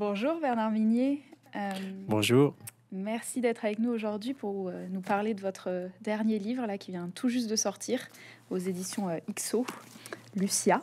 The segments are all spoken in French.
Bonjour Bernard Minier. Euh, Bonjour. Merci d'être avec nous aujourd'hui pour euh, nous parler de votre dernier livre là qui vient tout juste de sortir aux éditions XO, Lucia.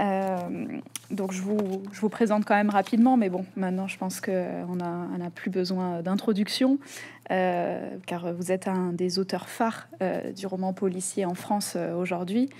donc je vous, je vous, présente quand même rapidement, mais bon, maintenant je pense qu'on n'a plus besoin d'introduction, car vous êtes un des auteurs phares du roman policier en France aujourd'hui.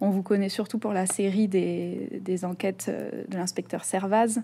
On vous connaît surtout pour la série des, enquêtes euh, de l'inspecteur Servaz,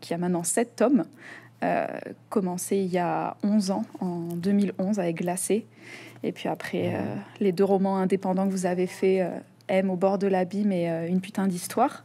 qui a maintenant sept tomes, euh, commencé il y a 11 ans, en 2011, avec Glacé. Et puis après, euh, les deux romans indépendants que vous avez faits, M au bord de l'abîme et Une putain d'histoire.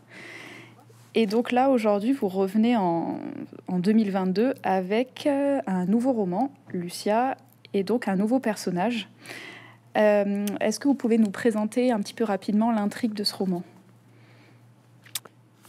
Et donc là, aujourd'hui, vous revenez en, en 2022 avec un nouveau roman, Lucia, et donc un nouveau personnage. Euh, est-ce que vous pouvez nous présenter un petit peu rapidement l'intrigue de ce roman?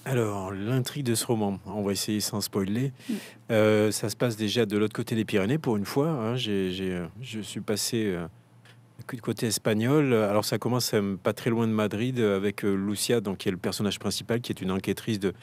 Alors, l'intrigue de ce roman, on va essayer sans spoiler. Mm. Euh, ça se passe déjà de l'autre côté des Pyrénées pour une fois. Hein. Euh, je suis passé du côté espagnol. Alors, ça commence pas très loin de Madrid avec Lucia, donc, qui est le personnage principal, qui est une enquêtrice de,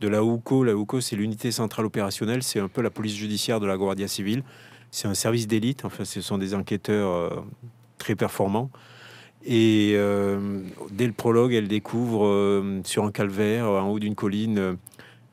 de la UCO. La UCO, c'est l'unité centrale opérationnelle. C'est un peu la police judiciaire de la Guardia civile. C'est un service d'élite. Enfin, ce sont des enquêteurs très performant. Et euh, dès le prologue, elle découvre euh, sur un calvaire, en haut d'une colline, euh,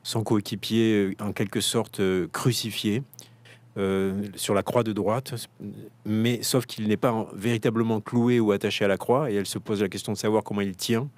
son coéquipier en quelque sorte crucifié sur la croix de droite, mais sauf qu'il n'est pas véritablement cloué ou attaché à la croix. Et elle se pose la question de savoir comment il tient.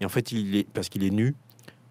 Et en fait, il est parce qu'il est nu,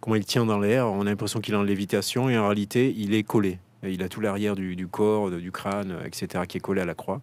comment il tient dans l'air. On a l'impression qu'il est en lévitation et en réalité, il est collé. Il a tout l'arrière du, du, corps, du crâne, etc., qui est collé à la croix.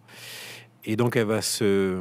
Et donc, elle va se.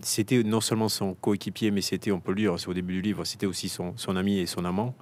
C'était non seulement son coéquipier, mais c'était, on peut le dire, c'est au début du livre, c'était aussi son, son, ami et son amant.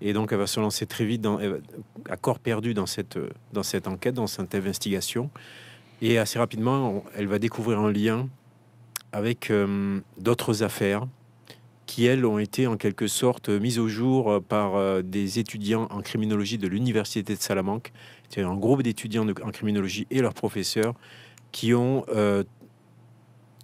Et donc, elle va se lancer très vite, à corps perdu, dans cette, dans cette enquête, dans cette investigation. Et assez rapidement, elle va découvrir un lien avec euh, d'autres affaires qui, elles, ont été en quelque sorte mises au jour par euh, des étudiants en criminologie de l'Université de Salamanque. C'est un groupe d'étudiants en criminologie et leurs professeurs qui ont euh,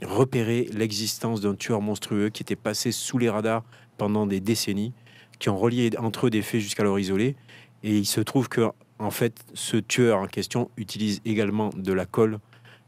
repéré l'existence d'un tueur monstrueux qui était passé sous les radars pendant des décennies, qui ont relié entre eux des faits jusqu'à leur isolé. Et il se trouve que, en fait, ce tueur en question utilise également de la colle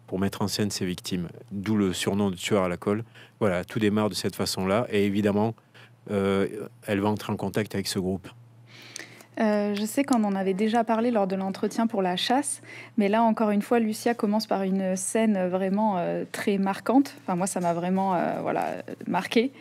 pour mettre en scène ses victimes, d'où le surnom de tueur à la colle. Voilà, tout démarre de cette façon-là. Et évidemment, euh, elle va entrer en contact avec ce groupe. Euh, je sais qu'on en avait déjà parlé lors de l'entretien pour la chasse, mais là encore une fois, Lucia commence par une scène vraiment euh, très marquante. Enfin, moi, ça m'a vraiment euh, voilà marqué.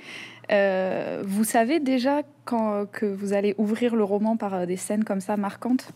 vous savez déjà quand que vous allez ouvrir le roman par des scènes comme ça marquantes?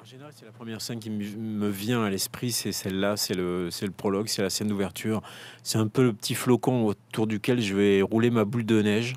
En général, c'est la première scène qui me vient à l'esprit, c'est celle-là, c'est le, le prologue, c'est la scène d'ouverture. C'est un peu le petit flocon autour duquel je vais rouler ma boule de neige.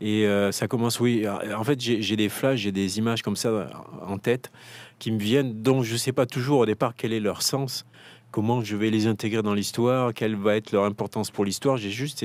Et euh, ça commence, oui. En fait, j'ai des flashs, j'ai des images comme ça en tête qui me viennent, dont je ne sais pas toujours au départ quel est leur sens, comment je vais les intégrer dans l'histoire, quelle va être leur importance pour l'histoire. J'ai juste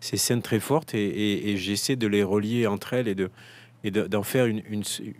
ces, scènes très fortes et, j'essaie de les relier entre elles et de et d'en faire une,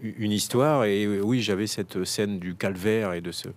une, histoire. Et oui, j'avais cette scène du calvaire et de ce,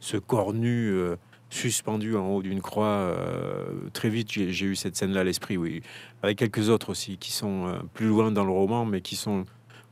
ce corps nu. Euh, suspendu en haut d'une croix. Euh, très vite, j'ai eu cette scène-là à l'esprit, oui, avec quelques autres aussi qui sont euh, plus loin dans le roman, mais qui sont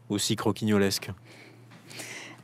aussi croquignolesques.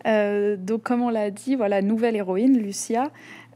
Euh, donc, comme on l'a dit, voilà, nouvelle héroïne, Lucia.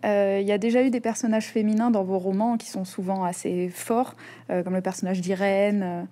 Il y a déjà eu des personnages féminins dans vos romans qui sont souvent assez forts, comme le personnage d'Irène.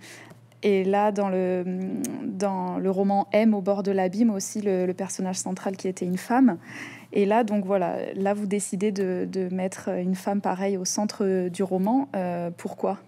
et là, dans le, dans le roman M au bord de l'abîme aussi, le, le, personnage central qui était une femme. Et là, donc voilà, là vous décidez de, mettre une femme pareille au centre du roman. Euh, pourquoi?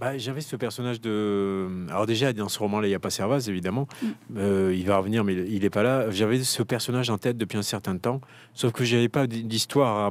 Bah, J'avais ce personnage de. Alors, déjà, dans ce roman-là, il n'y a pas Servaz, évidemment. Mm. Euh, il va revenir, mais il n'est pas là. J'avais ce personnage en tête depuis un certain temps, sauf que je n'avais pas d'histoire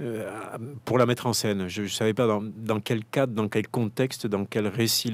euh, pour la mettre en scène. Je ne savais pas dans, dans, quel cadre, dans quel contexte, dans quel récit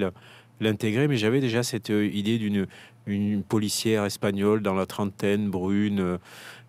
l'intégrer, mais j'avais déjà cette idée d'une une policière espagnole dans la trentaine, brune, euh,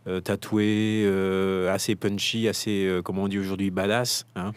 euh, tatouée, euh, assez punchy, assez, comment on dit aujourd'hui, badass. Hein.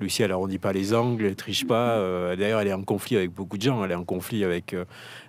Lucie, elle arrondit pas les angles, elle triche pas. D'ailleurs, elle est en conflit avec beaucoup de gens. Elle est en conflit avec,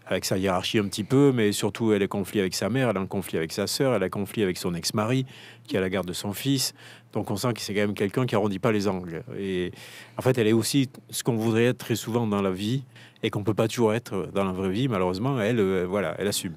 avec sa hiérarchie un petit peu, mais surtout elle est conflit avec sa mère, elle a un conflit avec sa sœur, elle a un conflit avec son ex-mari qui a la garde de son fils. Donc on sent que c'est quand même quelqu'un qui arrondit pas les angles. Et en fait, elle est aussi ce qu'on voudrait être très souvent dans la vie et qu'on peut pas toujours être dans la vraie vie. Malheureusement, elle, euh, voilà, elle assume.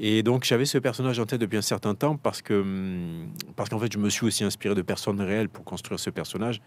Et donc j'avais ce personnage en tête depuis un certain temps parce que hum, parce qu'en fait, je me suis aussi inspiré de personnes réelles pour construire ce personnage.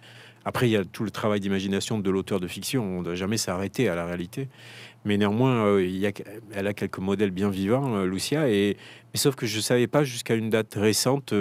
Après, il y a tout le travail d'imagination de l'auteur de fiction. On ne doit jamais s'arrêter à la réalité. Mais néanmoins, euh, il y a, elle a quelques modèles bien vivants, euh, Lucia. Et, mais sauf que je ne savais pas jusqu'à une date récente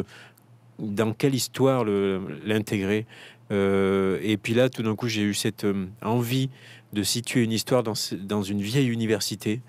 dans quelle histoire l'intégrer. et puis là, tout d'un coup, j'ai eu cette envie de situer une histoire dans, dans une vieille université.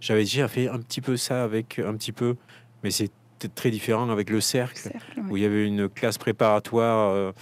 J'avais déjà fait un petit peu ça avec un petit peu, mais c'est très différent avec le cercle, où il y avait une classe préparatoire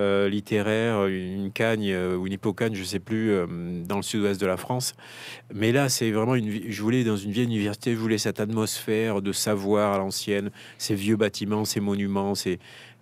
euh, littéraire, une cagne euh, ou une hippocagne, je sais plus, euh, dans le sud-ouest de la France. Mais là, c'est vraiment une. Je voulais dans une vieille université, je voulais cette atmosphère de savoir à l'ancienne, ces vieux bâtiments, ces monuments, ces euh,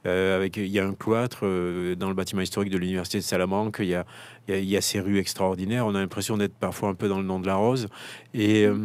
avec, il y a un cloître euh, dans le bâtiment historique de l'université de Salamanque. Il y a, ces rues extraordinaires. On a l'impression d'être parfois un peu dans le nom de la rose. Et, euh,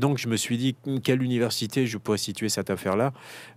donc, je me suis dit, quelle université je pourrais situer cette affaire-là?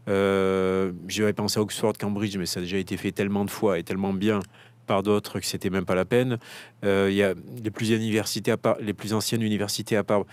J'avais pensé à Oxford, Cambridge, mais ça a déjà été fait tellement de fois et tellement bien par d'autres que c'était même pas la peine. il y a les plus anciennes universités à part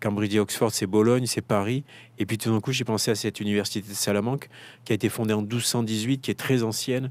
Cambridge et Oxford, c'est Bologne, c'est Paris. Et puis tout d'un coup, j'ai pensé à cette université de Salamanque qui a été fondée en 1218, qui est très ancienne,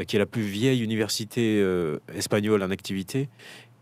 euh, qui est la plus vieille université euh, espagnole en activité.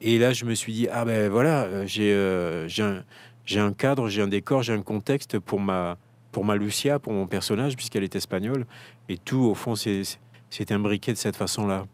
Et là, je me suis dit, ah ben voilà, euh, j'ai un, cadre, j'ai un décor, j'ai un contexte pour ma, pour ma Lucia, pour mon personnage, puisqu'elle est espagnole. Et tout, au fond, c'est imbriqué de cette façon-là.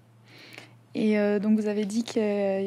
Et euh, donc vous avez dit qu'il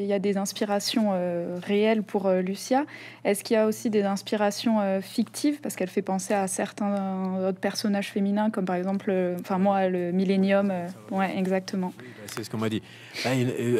y a des inspirations euh, réelles pour euh, Lucia. Est-ce qu'il y a aussi des inspirations fictives? Parce qu'elle fait penser à certains autres personnages féminins comme par exemple, enfin moi le Millennium. ouais, exactement. Bah, c'est ce qu'on m'a dit. Ah,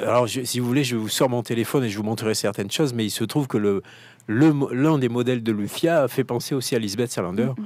alors si vous voulez, je vous sors mon téléphone et je vous montrerai certaines choses, mais il se trouve que le l'un des modèles de Lucia fait penser aussi à Lisbeth Salander. Mm.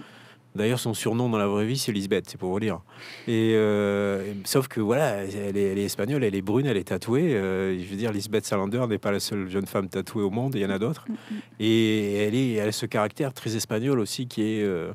D'ailleurs, son surnom dans la vraie vie, c'est Lisbeth, c'est pour vous dire. Et euh, sauf que voilà, elle est, espagnole, elle est brune, elle est tatouée. Euh, je veux dire, Lisbeth Salander n'est pas la seule jeune femme tatouée au monde, il y en a d'autres. Mm, mm. Et elle, est, elle a ce caractère très espagnol aussi qui est, euh,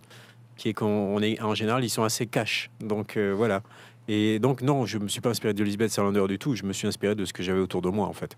qui est qu'on est en général, ils sont assez cash. Donc voilà. Et donc non, je me suis pas inspiré de Lisbeth Salander du tout. Je me suis inspiré de ce que j'avais autour de moi en fait.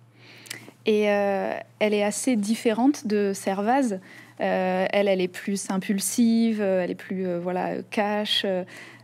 Et elle est assez différente de Servaz. Euh, elle, elle est plus impulsive, euh, elle est plus euh, voilà cash.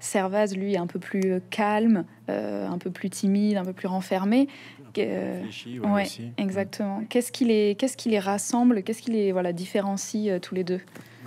Servaz, lui, est un peu plus calme, un peu plus timide, un peu plus renfermé. ouais, exactement. Qu'est-ce qui les, qu'est-ce qui les rassemble? Qu'est-ce qui les voilà différencie tous les deux?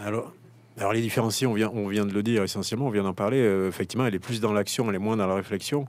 Alors, alors les différencies, on vient, on vient de le dire essentiellement, on vient d'en parler. effectivement, elle est plus dans l'action, elle est moins dans la réflexion.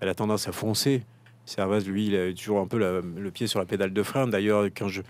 Elle a tendance à foncer. Servaz, lui, il a toujours un peu le pied sur la pédale de frein. D'ailleurs, quand je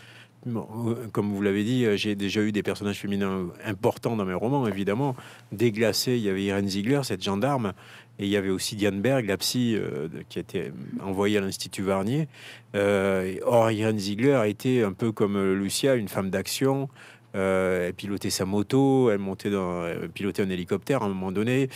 comme vous l'avez dit, euh, j'ai déjà eu des personnages féminins importants dans mes romans, évidemment. Déglacé, il y avait Irène Ziegler, cette gendarme, et il y avait aussi Diane Berg, la psy, euh, qui a été envoyée à l'Institut Varnier. Euh, or, Irène Ziegler a été un peu comme Lucia, une femme d'action. elle pilotait sa moto, elle montait dans, pilotait un hélicoptère à un moment donné.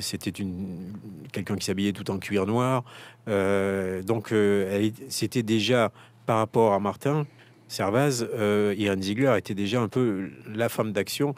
C'était une quelqu'un qui s'habillait tout en cuir noir. donc, c'était déjà par rapport à Martin Servaz, euh, Irène Ziegler était déjà un peu la femme d'action.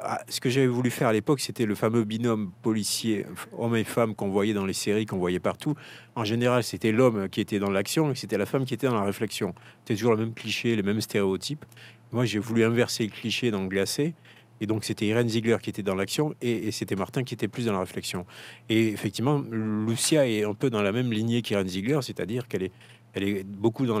Ah, ce que j'avais voulu faire à l'époque, c'était le fameux binôme policier, homme et femme qu'on voyait dans les séries, qu'on voyait partout. En général, c'était l'homme qui était dans l'action et c'était la femme qui était dans la réflexion. C'était toujours le même cliché, les mêmes stéréotypes. Moi, j'ai voulu inverser le cliché dans le glacé. Et donc, c'était Irène Ziegler qui était dans l'action et, et c'était Martin qui était plus dans la réflexion. Et effectivement, Lucia est un peu dans la même lignée qu'Irène Ziegler, c'est-à-dire qu'elle est elle est beaucoup dans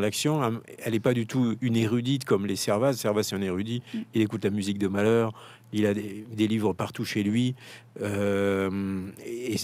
l'action. Elle n'est pas du tout une érudite comme les Servaz. Servaz, c'est un érudit. Mm. Il écoute la musique de Malheur. Il a des, livres partout chez lui. Euh, et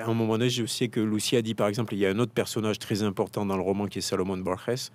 à un moment donné, je sais que Lucie a dit, par exemple, il y a un autre personnage très important dans le roman qui est Salomon Borges,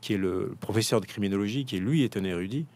qui est le professeur de criminologie, qui lui est un érudit.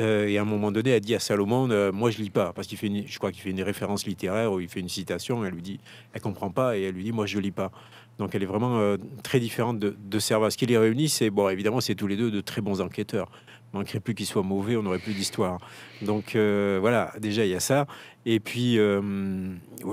Euh, et à un moment donné, elle dit à Salomon, euh, moi je lis pas, parce qu'il fait, je crois qu'il fait une référence littéraire où il fait une citation. Elle lui dit, elle comprend pas, et elle lui dit, moi je lis pas. Donc elle est vraiment euh, très différente de, de Serva. Ce qui les réunit, c'est bon, évidemment, c'est tous les deux de très bons enquêteurs. Il manquerait plus qu'ils soient mauvais, on n'aurait plus d'histoire. Donc euh, voilà, déjà il y a ça. Et puis euh,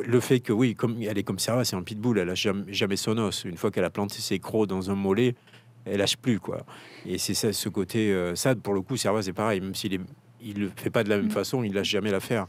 le fait que oui, comme elle est comme Serva, c'est un pitbull, elle a jamais, jamais son os. Une fois qu'elle a planté ses crocs dans un mollet, elle lâche plus quoi. Et c'est ça, ce côté, ça pour le coup, Servaz c'est pareil, même s'il est, il le fait pas de la même mm. façon, il lâche jamais l'affaire.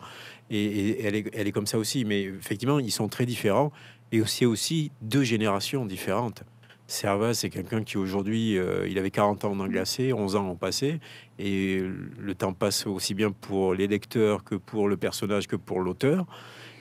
Et, et elle, est, elle est comme ça aussi. Mais effectivement, ils sont très différents et aussi aussi deux générations différentes. Servaz, c'est quelqu'un qui aujourd'hui, euh, il avait 40 ans en glacé, 11 ans ont passé, et le temps passe aussi bien pour les lecteurs que pour le personnage que pour l'auteur.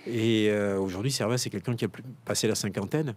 Et euh, aujourd'hui, Servaz, c'est quelqu'un qui a passé la cinquantaine,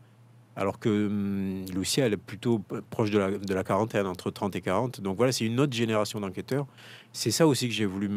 alors que hum, elle est plutôt proche de la, de la, quarantaine, entre 30 et 40. Donc voilà, c'est une autre génération d'enquêteurs. C'est ça aussi que j'ai voulu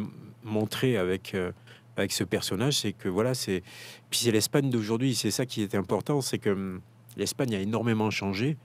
montrer avec, euh, avec ce personnage, c'est que voilà, c'est... Puis c'est l'Espagne d'aujourd'hui, c'est ça qui est important, c'est que hum, l'Espagne a énormément changé.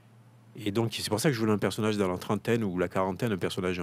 Et donc, c'est pour ça que je voulais un personnage dans la trentaine ou la quarantaine, un personnage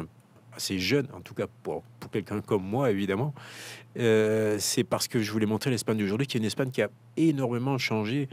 assez jeune, en tout cas pour, pour quelqu'un comme moi, évidemment. Euh, c'est parce que je voulais montrer l'Espagne d'aujourd'hui, qui est une Espagne qui a énormément changé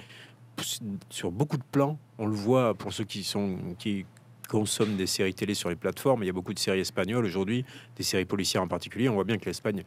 sur beaucoup de plans. On le voit pour ceux qui sont qui consomment des séries télé sur les plateformes. Il y a beaucoup de séries espagnoles aujourd'hui, des séries policières en particulier. On voit bien que l'Espagne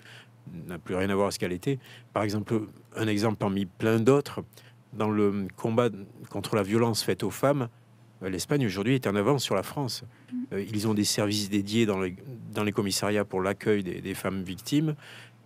n'a plus rien à voir avec ce qu'elle était. Par exemple, un exemple parmi plein d'autres, dans le combat contre la violence faite aux femmes, euh, l'Espagne aujourd'hui est en avance sur la France. Mm. Euh, ils ont des services dédiés dans les, dans les commissariats pour l'accueil des, femmes victimes.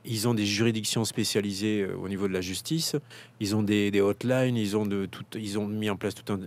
Ils ont des juridictions spécialisées euh, au niveau de la justice. Ils ont des, hotlines. Ils ont, de, tout, ils ont mis en place tout un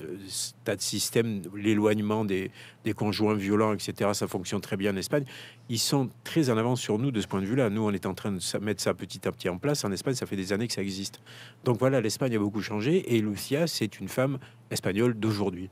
tas de systèmes, l'éloignement des, conjoints violents, etc. Ça fonctionne très bien en Espagne. Ils sont très en avance sur nous de ce point de vue-là. Nous, on est en train de mettre ça petit à petit en place. En Espagne, ça fait des années que ça existe. Donc voilà, l'Espagne a beaucoup changé. Et Lucia, c'est une femme espagnole d'aujourd'hui.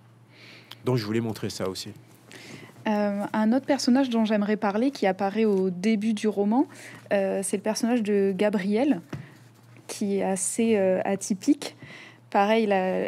Donc je voulais montrer ça aussi. Euh, un autre personnage dont j'aimerais parler, qui apparaît au début du roman, euh, c'est le personnage de Gabriel, qui est assez euh, atypique. Pareil, là,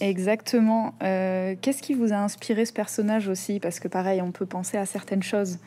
exactement. Qu'est-ce qui vous a inspiré ce personnage aussi? Parce que pareil, on peut penser à certaines choses.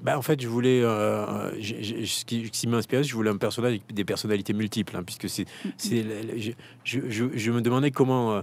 Ben, en fait, je voulais, ce qui, m'a inspiré, je voulais un personnage avec des personnalités multiples, hein, puisque c'est, je, je, me demandais comment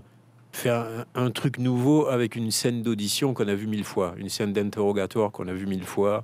faire un, truc nouveau avec une scène d'audition qu'on a vu mille fois, une scène d'interrogatoire qu'on a vu mille fois.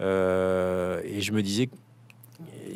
Euh, et je me disais,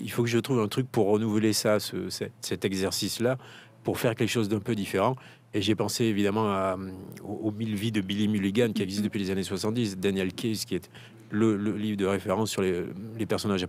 il faut que je trouve un truc pour renouveler ça, ce, cet, exercice-là, pour faire quelque chose d'un peu différent. Et j'ai pensé évidemment à, aux, mille vies de Billy Mulligan qui existe depuis les années 70, Daniel Case, qui est le, livre de référence sur les, les personnages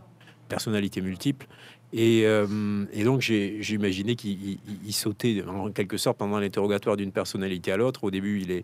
personnalités multiples. Euh, et, donc, j'ai imaginé qu'il sautait en quelque sorte pendant l'interrogatoire d'une personnalité à l'autre. Au début, il, est,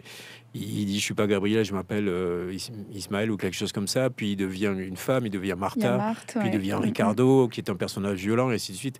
il dit Je suis pas Gabriel, je m'appelle euh, Ismaël ou quelque chose comme ça. Puis il devient une femme, il devient Martha, puis il devient Ricardo, qui est un personnage violent, et ainsi de suite.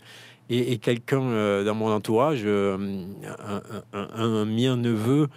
Et, quelqu'un euh, dans mon entourage, un, un mien neveu,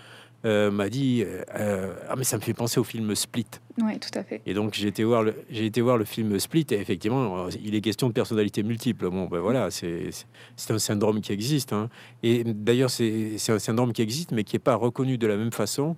euh, m'a dit euh, ah mais ça me fait penser au film Split. Oui, tout à fait. Et donc j'ai été voir le j'ai été voir le film Split et effectivement il est question de personnalité multiple. Bon ben voilà c'est c'est un syndrome qui existe hein. et d'ailleurs c'est un syndrome qui existe mais qui est pas reconnu de la même façon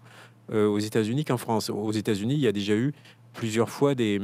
euh, aux États-Unis qu'en France. Aux États-Unis il y a déjà eu plusieurs fois des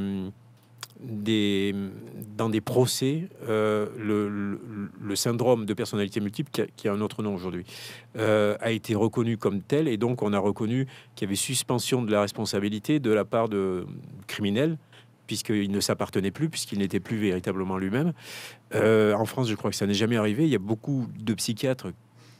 dans des procès euh, le, syndrome de personnalité multiple, qui a, un autre nom aujourd'hui, euh, a été reconnu comme tel, et donc on a reconnu qu'il y avait suspension de la responsabilité de la part de criminels, puisqu'il ne s'appartenait plus, puisqu'il n'était plus véritablement lui-même. Euh, en France, je crois que ça n'est jamais arrivé. Il y a beaucoup de psychiatres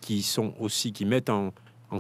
qui sont aussi qui mettent en,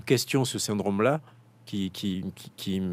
question ce syndrome-là, qui,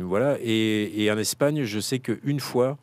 voilà. Et, en Espagne, je sais qu'une fois,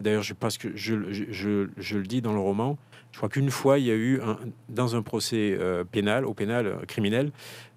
D'ailleurs, je pense que je, le dis dans le roman. Je crois qu'une fois, il y a eu un, dans un procès euh, pénal, au pénal euh, criminel,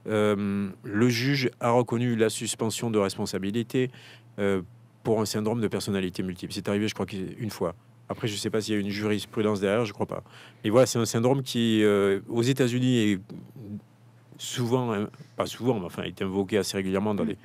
euh, le juge a reconnu la suspension de responsabilité pour un syndrome de personnalité multiple. C'est arrivé, je crois, une fois. Après, je ne sais pas s'il y a une jurisprudence derrière, je crois pas. Et voilà, c'est un syndrome qui, aux États-Unis, est souvent, hein, pas souvent, mais enfin, est invoqué assez régulièrement dans les,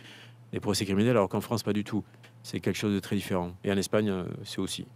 les procès criminels, alors qu'en France, pas du tout c'est quelque chose de très différent. Et en Espagne, euh, c'est aussi.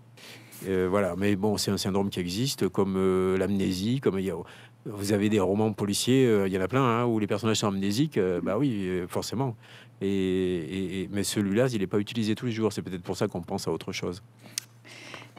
Euh, voilà, mais bon, c'est un syndrome qui existe, comme euh, l'amnésie, comme il y a, vous avez des romans policiers, il y en a plein, hein, où les personnages sont amnésiques, bah oui, forcément. Et, mais celui-là, il n'est pas utilisé tous les jours, c'est peut-être pour ça qu'on pense à autre chose.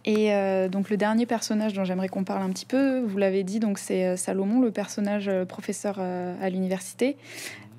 Et donc le dernier personnage dont j'aimerais qu'on parle un petit peu, vous l'avez dit, donc c'est Salomon, le personnage professeur à l'université.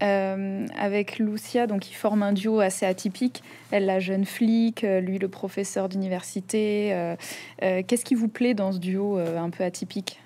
Euh, avec Lucia, donc ils forment un duo assez atypique. Elle, la jeune flic, euh, lui, le professeur d'université. Euh, qu'est-ce qui vous plaît dans ce duo un peu atypique?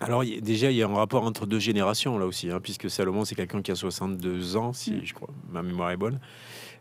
Alors déjà, il y a un rapport entre deux générations là aussi, hein, puisque Salomon, c'est quelqu'un qui a 62 ans, si mm. je crois, ma mémoire est bonne.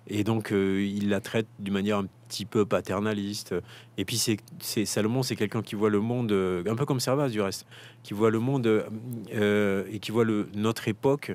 Et donc, euh, il la traite d'une manière un petit peu paternaliste. Et puis, c'est Salomon, c'est quelqu'un qui voit le monde, euh, un peu comme Servas du reste, qui voit le monde euh, et qui voit notre époque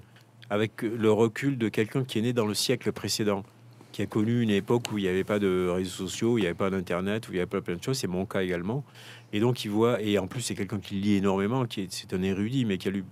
avec le recul de quelqu'un qui est né dans le siècle précédent, qui a connu une époque où il n'y avait pas de réseaux sociaux, où il n'y avait pas d'Internet, où il n'y avait pas plein de choses. C'est mon cas également. Et donc, il voit, et en plus, c'est quelqu'un qui lit énormément, qui est, c'est un érudit, mais qui a lu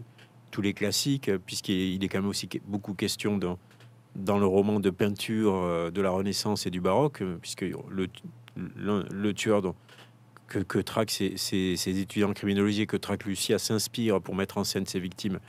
tous les classiques, puisqu'il est quand même aussi beaucoup question dans, dans le roman de peinture euh, de la Renaissance et du Baroque, puisque le, le, tueur que, que traquent ces, ces, étudiants en criminologie, que traque Lucia, s'inspire pour mettre en scène ses victimes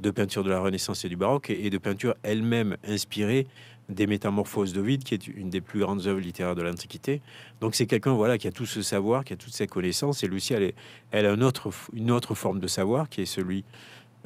de peinture de la Renaissance et du Baroque, et, de peinture elle-même inspirée des Métamorphoses d'Ovide, qui est une des plus grandes œuvres littéraires de l'Antiquité. Donc c'est quelqu'un voilà qui a tout ce savoir, qui a toutes ces connaissances. Et Lucie, elle, elle a une autre, une autre forme de savoir, qui est celui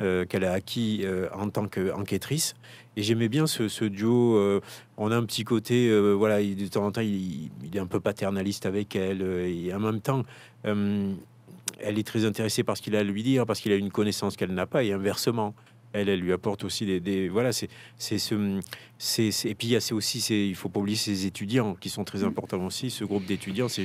euh, qu'elle a acquis euh, en tant qu'enquêtrice. Et j'aimais bien ce, duo. Euh, on a un petit côté, voilà, de temps en temps, il, il, est un peu paternaliste avec elle. et en même temps, elle est très intéressée par ce qu'il a à lui dire, parce qu'il a une connaissance qu'elle n'a pas, et inversement elle, elle lui apporte aussi des, voilà, c'est c'est ce, c'est et puis il y a aussi, c'est il faut pas oublier ces étudiants qui sont très mm. importants aussi, ce groupe d'étudiants, ces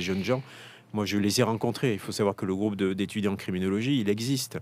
jeunes gens. Moi, je les ai rencontrés. Il faut savoir que le groupe d'étudiants en criminologie, il existe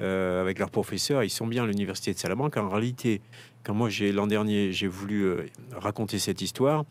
euh, avec leurs professeurs. Ils sont bien à l'université de Salamanque. En réalité, quand moi, j'ai l'an dernier, j'ai voulu euh, raconter cette histoire,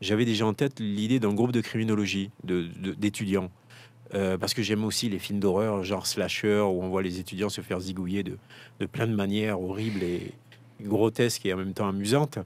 j'avais déjà en tête l'idée d'un groupe de criminologie d'étudiants. Euh, parce que j'aime aussi les films d'horreur, genre slasher, où on voit les étudiants se faire zigouiller de, de plein de manières horribles et grotesques et en même temps amusantes.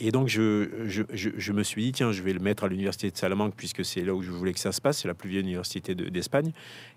Et donc, je, je, je, me suis dit, tiens, je vais le mettre à l'université de Salamanque, puisque c'est là où je voulais que ça se passe, c'est la plus vieille université d'Espagne.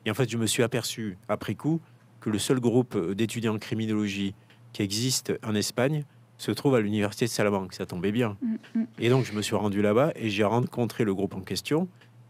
et en fait, je me suis aperçu, après coup, que le seul groupe d'étudiants en criminologie qui existe en Espagne se trouve à l'université de Salamanque. Ça tombait bien. Mm, mm. Et donc, je me suis rendu là-bas et j'ai rencontré le groupe en question.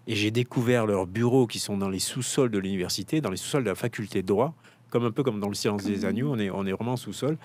Et j'ai découvert leurs bureaux qui sont dans les sous-sols de l'université, dans les sous-sols de la faculté de droit, comme un peu comme dans le silence des agneaux, on est, on est vraiment sous-sol.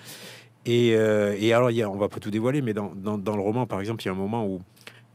Et, euh, et, alors, y a, on va pas tout dévoiler, mais dans, le roman, par exemple, il y a un moment où,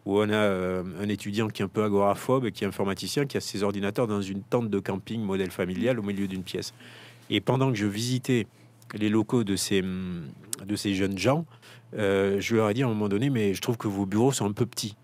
on a euh, un étudiant qui est un peu agoraphobe, qui est informaticien, qui a ses ordinateurs dans une tente de camping modèle familial au milieu d'une pièce. Et pendant que je visitais les locaux de ces, ces jeunes gens, euh, je leur ai dit à un moment donné, mais je trouve que vos bureaux sont un peu petits.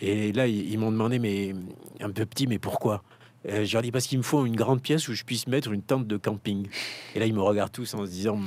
Et là, ils, m'ont demandé, mais un peu petit, mais pourquoi? Euh, Je leur dis parce qu'il me faut une grande pièce où je puisse mettre une tente de camping. Et là, ils me regardent tous en se disant,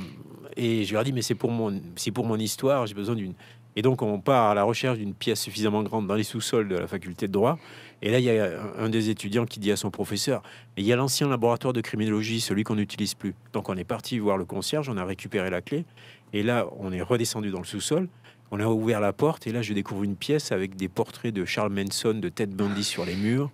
et je leur dis, mais c'est pour mon, c'est pour mon histoire, j'ai besoin d'une. Et donc, on part à la recherche d'une pièce suffisamment grande dans les sous-sols de la faculté de droit. Et là, il y a un des étudiants qui dit à son professeur, il y a l'ancien laboratoire de criminologie, celui qu'on n'utilise plus. Donc, on est parti voir le concierge, on a récupéré la clé. Et là, on est redescendu dans le sous-sol. On a ouvert la porte et là, je découvre une pièce avec des portraits de Charles Manson, de Ted Bundy sur les murs,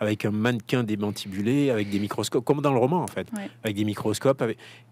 avec un mannequin démantibulé, avec des microscopes, comme dans le roman en fait, avec des microscopes.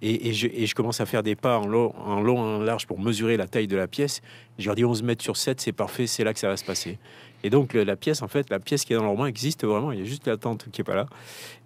Et, je, commence à faire des pas en long, en long, en large pour mesurer la taille de la pièce. Je leur dis 11 mètres sur 7, c'est parfait, c'est là que ça va se passer. Et donc la pièce, en fait, la pièce qui est dans le roman existe vraiment. Il y a juste la tente qui est pas là.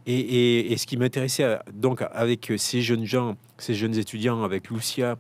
Et, et ce qui m'intéressait donc avec ces jeunes gens, ces jeunes étudiants, avec Lucia,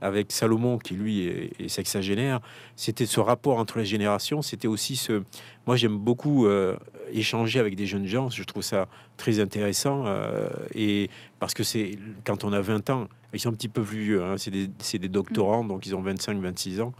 avec Salomon, qui lui est, sexagénaire, c'était ce rapport entre les générations. C'était aussi ce. Moi, j'aime beaucoup euh, échanger avec des jeunes gens. Je trouve ça très intéressant. Euh, et parce que c'est quand on a 20 ans, ils sont un petit peu plus vieux. Hein, c'est des, des, doctorants, donc ils ont 25, 26 ans,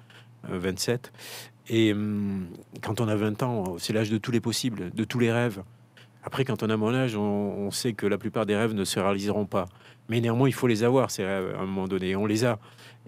27. Euh, et hum, quand on a 20 ans, c'est l'âge de tous les possibles, de tous les rêves. Après, quand on a mon âge, on, sait que la plupart des rêves ne se réaliseront pas. Mais néanmoins, il faut les avoir, ces rêves, à un moment donné. On les a.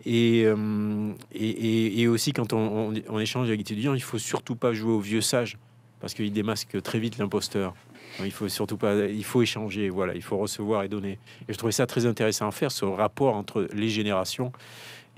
Euh, et, et, et, aussi, quand on, on, échange avec les étudiants, il faut surtout pas jouer au vieux sage, parce qu'il démasque très vite l'imposteur. Il faut surtout pas, il faut échanger, voilà, il faut recevoir et donner. Et je trouvais ça très intéressant à faire, ce rapport entre les générations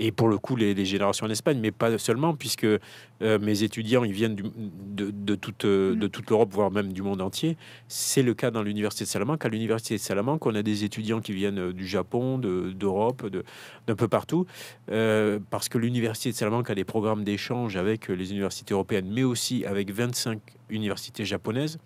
et pour le coup les, générations en Espagne, mais pas seulement, puisque euh, mes étudiants ils viennent de, toute, euh, de toute l'Europe, voire même du monde entier. C'est le cas dans l'université de Salamanque. À l'université de Salamanque, on a des étudiants qui viennent euh, du Japon, d'Europe, de, d'un peu partout, parce que l'université de Salamanque a des programmes d'échange avec les universités européennes, mais aussi avec 25 universités japonaises.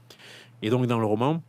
Et donc dans le roman,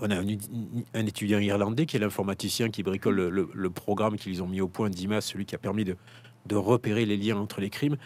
on a un, étudiant irlandais qui est l'informaticien qui bricole le, programme qu'ils ont mis au point d'IMAS, celui qui a permis de, repérer les liens entre les crimes,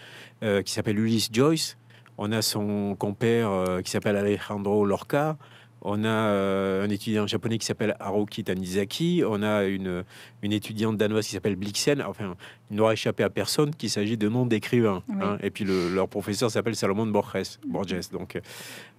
euh, qui s'appelle Ulysse Joyce. On a son compère euh, qui s'appelle Alejandro Lorca. On a euh, un étudiant japonais qui s'appelle Haruki Tanizaki. On a une, une étudiante danoise qui s'appelle Blixen. Enfin, il n'aura échappé à personne qu'il s'agit de noms d'écrivains. Hein. Et puis leur professeur s'appelle Salomon Borges. Borges donc,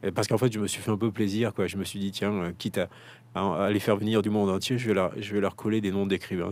euh, parce qu'en fait, je me suis fait un peu plaisir. Quoi. Je me suis dit, tiens, euh, quitte à, à, les faire venir du monde entier, je vais leur, je vais leur coller des noms d'écrivains.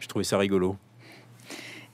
Je trouvais ça rigolo.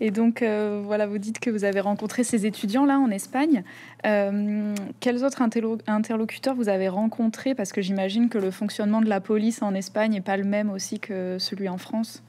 Et donc, euh, voilà, vous dites que vous avez rencontré ces étudiants-là en Espagne. Euh, quels autres interlocuteurs vous avez rencontrés? Parce que j'imagine que le fonctionnement de la police en Espagne n'est pas le même aussi que celui en France.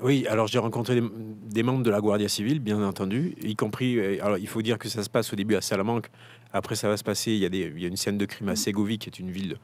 Oui, alors j'ai rencontré des, membres de la Guardia Civile, bien entendu, y compris. Euh, alors il faut dire que ça se passe au début à Salamanque. Après, ça va se passer. Il y a, des, il y a une scène de crime à Ségovie, qui est une ville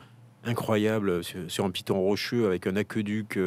incroyable sur, un piton rocheux avec un aqueduc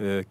euh,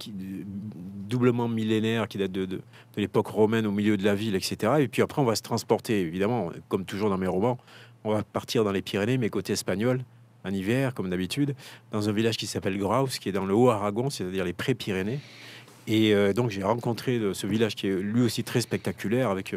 doublement millénaire, qui date de, l'époque romaine au milieu de la ville, etc. Et puis après, on va se transporter, évidemment, comme toujours dans mes romans, on va partir dans les Pyrénées, mais côté espagnol, en hiver, comme d'habitude, dans un village qui s'appelle Graus, qui est dans le Haut-Aragon, c'est-à-dire les Pré-Pyrénées. Et euh, donc, j'ai rencontré ce village qui est lui aussi très spectaculaire, avec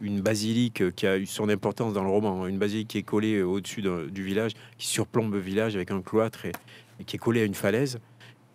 une basilique qui a eu son importance dans le roman, une basilique qui est collée au-dessus du village, qui surplombe le village avec un cloître et qui est collée à une falaise.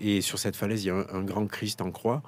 Et sur cette falaise, il y a un, grand Christ en croix.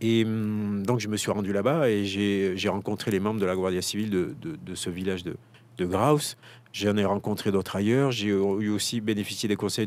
Et hum, donc, je me suis rendu là-bas et j'ai rencontré les membres de la Guardia civile de, ce village de, Graus. J'en ai rencontré d'autres ailleurs. J'ai eu aussi bénéficié des conseils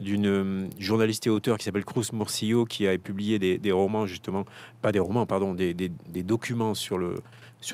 d'une hum, journaliste et auteur qui s'appelle Cruz Morcillo, qui a publié des, romans, justement, pas des romans, pardon, des, documents sur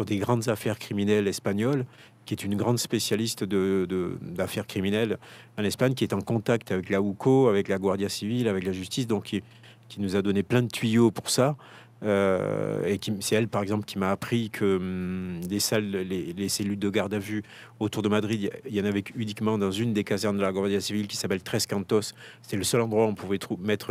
des grandes affaires criminelles espagnoles qui est une grande spécialiste d'affaires de, criminelles en Espagne, qui est en contact avec la UCO, avec la Guardia Civile, avec la justice, donc qui, qui nous a donné plein de tuyaux pour ça. Euh, et c'est elle, par exemple, qui m'a appris que hum, les salles, les, cellules de garde à vue autour de Madrid, il y en avait uniquement dans une des casernes de la Guardia Civile qui s'appelle Tres Cantos. C'était le seul endroit où on pouvait mettre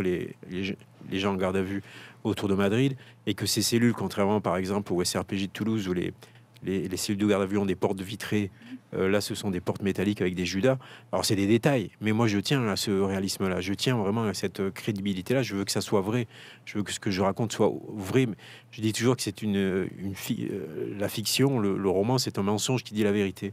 les, les, gens en garde à vue autour de Madrid. Et que ces cellules, contrairement par exemple au SRPJ de Toulouse, où les, les, cellules de garde à vue ont des portes vitrées. Euh, là, ce sont des portes métalliques avec des judas. Alors, c'est des détails, mais moi, je tiens à ce réalisme-là. Je tiens vraiment à cette crédibilité-là. Je veux que ça soit vrai. Je veux que ce que je raconte soit vrai. Je dis toujours que c'est une, une euh, la fiction, le, roman, c'est un mensonge qui dit la vérité.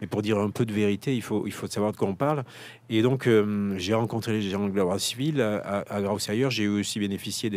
Mais pour dire un peu de vérité, il faut, il faut savoir de quoi on parle. Et donc, euh, j'ai rencontré les gens de la civile à, à, à. J'ai aussi bénéficié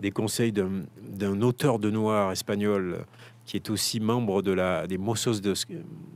des conseils d'un auteur de noir espagnol qui est aussi membre de la, des Mossos de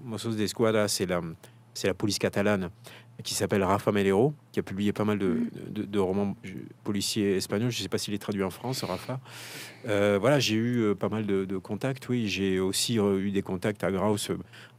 Mossos d'Esquadra, c'est la, c'est la police catalane, qui s'appelle Rafa Melero, qui a publié pas mal de, mm. de, romans policiers espagnols. Je ne sais pas s'il est traduit en France, Rafa. Euh, voilà, j'ai eu euh, pas mal de, contacts. Oui, j'ai aussi euh, eu des contacts à Graus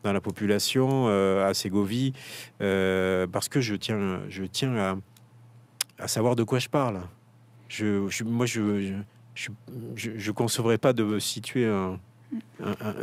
dans la population, à Ségovie, parce que je tiens, je tiens à, à, savoir de quoi je parle. Je, je moi, je, je, je, je concevrais pas de me situer un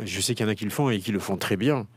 je sais qu'il y en a qui le font et qui le font très bien,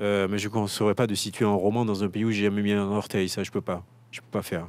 euh, mais je ne saurais pas de situer un roman dans un pays où j'ai jamais mis un orteil. Ça, je peux pas. Je peux pas faire.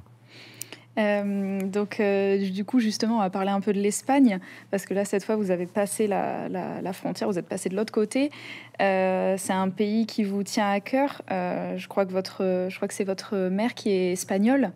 Euh, donc, euh, du coup, justement, on va parler un peu de l'Espagne, parce que là, cette fois, vous avez passé la, la, frontière, vous êtes passé de l'autre côté. c'est un pays qui vous tient à cœur. je crois que votre, je crois que c'est votre mère qui est espagnole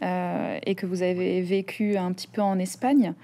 et que vous avez vécu un petit peu en Espagne.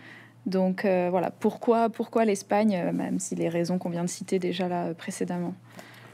Donc euh, voilà, pourquoi, pourquoi l'Espagne, euh, même si les raisons qu'on vient de citer déjà là précédemment?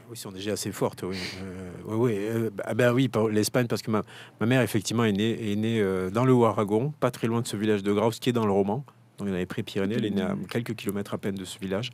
Oui, sont déjà assez fortes, oui. Euh, oui, ah ben oui, l'Espagne, parce que ma, ma, mère, effectivement, est née, est née dans le Haut-Aragon, pas très loin de ce village de Graus, qui est dans le roman. Donc, y avait Pré-Pyrénées, elle est née à quelques kilomètres à peine de ce village.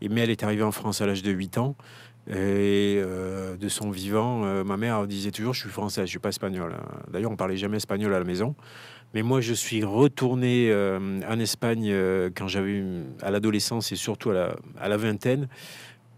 Et, mais elle est arrivée en France à l'âge de 8 ans. Et de son vivant, ma mère disait toujours Je suis française, je suis pas espagnol. D'ailleurs, on parlait jamais espagnol à la maison. Mais moi, je suis retourné euh, en Espagne euh, quand j'avais à l'adolescence et surtout à la, à la, vingtaine,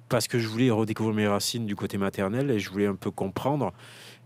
parce que je voulais redécouvrir mes racines du côté maternel et je voulais un peu comprendre.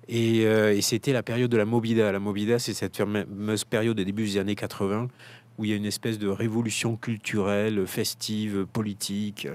Et, euh, et c'était la période de la Mobida. La Mobida, c'est cette fameuse période des débuts des années 80 où il y a une espèce de révolution culturelle, festive, politique.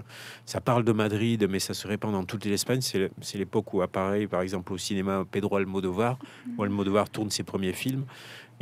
Ça parle de Madrid, mais ça se répand dans toute l'Espagne. C'est l'époque où apparaît, par exemple, au cinéma Pedro Almodovar, où Almodovar tourne ses premiers films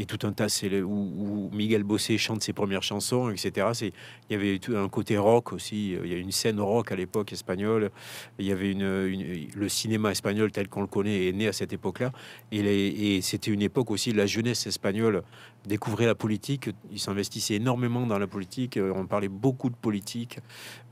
et tout un tas, c'est où, Miguel Bosé chante ses premières chansons, etc. Il y avait un côté rock aussi. Il y a une scène rock à l'époque espagnole. Il y avait une, le cinéma espagnol tel qu'on le connaît est né à cette époque-là. Et, et c'était une époque aussi la jeunesse espagnole découvrait la politique. Ils s'investissaient énormément dans la politique. On parlait beaucoup de politique.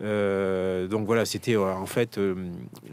Euh, donc voilà, c'était euh, en fait euh,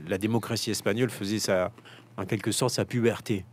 la démocratie espagnole faisait sa en quelque sorte sa puberté.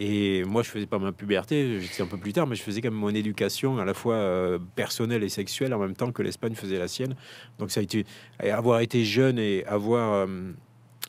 Et moi, je faisais pas ma puberté, j'étais un peu plus tard, mais je faisais quand même mon éducation à la fois euh, personnelle et sexuelle en même temps que l'Espagne faisait la sienne. Donc ça a été avoir été jeune et avoir euh,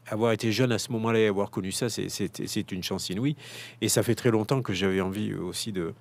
avoir été jeune à ce moment-là et avoir connu ça, c'est une chance inouïe. Et ça fait très longtemps que j'avais envie aussi de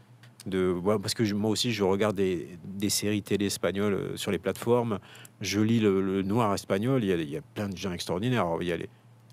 parce que moi aussi je regarde des, séries télé espagnoles euh, sur les plateformes. Je lis le, noir espagnol. Il y, a, plein de gens extraordinaires. il y a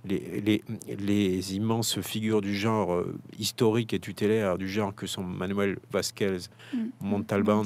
les, les, immenses figures du genre euh, historique et tutélaire du genre que sont Manuel Vasquez, mm. Montalban,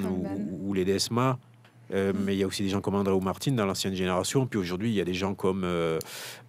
Ou, les Desma. Euh, mm. Mais il y a aussi des gens comme André Martin dans l'ancienne génération. Puis aujourd'hui, il y a des gens comme euh,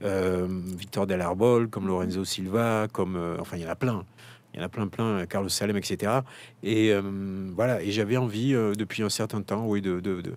Victor Del Arbol, comme mm. Lorenzo Silva, comme enfin, il y en a plein. Il y en a plein, plein, Carlos Salem, etc. Et voilà. Et j'avais envie depuis un certain temps, oui, de, de, de,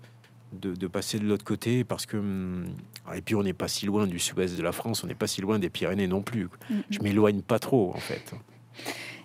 passer de l'autre côté parce que hum, et puis on n'est pas si loin du sud-ouest de la France, on n'est pas si loin des Pyrénées non plus. Mm, Je m'éloigne pas trop en fait.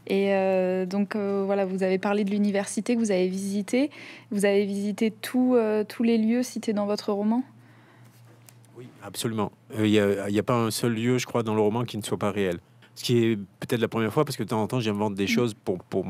Et euh, donc euh, voilà, vous avez parlé de l'université que vous avez visité. Vous avez visité euh, tous les lieux cités dans votre roman? Oui, absolument. Il n'y a, a, pas un seul lieu, je crois, dans le roman qui ne soit pas réel. Ce qui est peut-être la première fois parce que de temps en temps j'invente des mm. choses pour, pour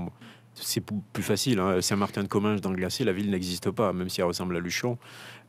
c'est plus facile. Hein. Saint-Martin-de-Comminges dans le glacier, la ville n'existe pas, même si elle ressemble à Luchon.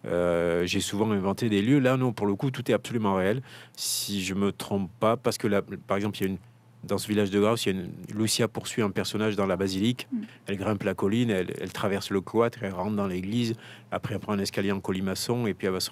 Euh, j'ai souvent inventé des lieux. Là, non, pour le coup, tout est absolument réel. Si je me trompe pas, parce que là, par exemple, il y a une, dans ce village de Graus, il y a une, Lucia poursuit un personnage dans la basilique. Mm. Elle grimpe la colline, elle, elle, traverse le cloître, elle rentre dans l'église. Après, elle prend un escalier en colimaçon et puis elle va se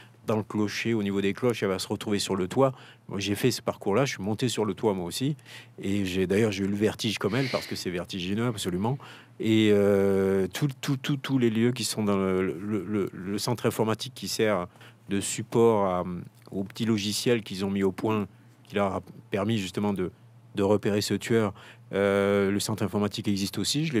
dans le clocher, au niveau des cloches, elle va se retrouver sur le toit. Moi, j'ai fait ce parcours-là, je suis monté sur le toit moi aussi, et j'ai d'ailleurs j'ai eu le vertige comme elle parce que c'est vertigineux absolument. Et euh, tous les lieux qui sont dans le, centre informatique qui sert de support au petit logiciel qu'ils ont mis au point, qui leur a permis justement de, de repérer ce tueur. Euh, le centre informatique existe aussi, je l'ai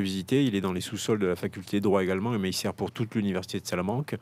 visité, il est dans les sous-sols de la faculté de droit également, mais il sert pour toute l'université de Salamanque.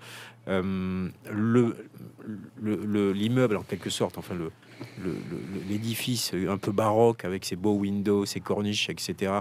Euh, l'immeuble, en quelque sorte, enfin l'édifice un peu baroque avec ses beaux windows, ses corniches, etc.,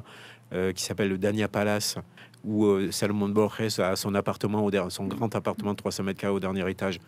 euh, qui s'appelle le Dania Palace, où Salomon Borges a son appartement, son grand appartement de 300 mètres carrés au dernier étage,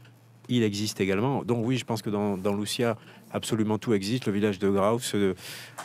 il existe également. Donc oui, je pense que dans Lucia, absolument tout existe. Le village de Graus, euh,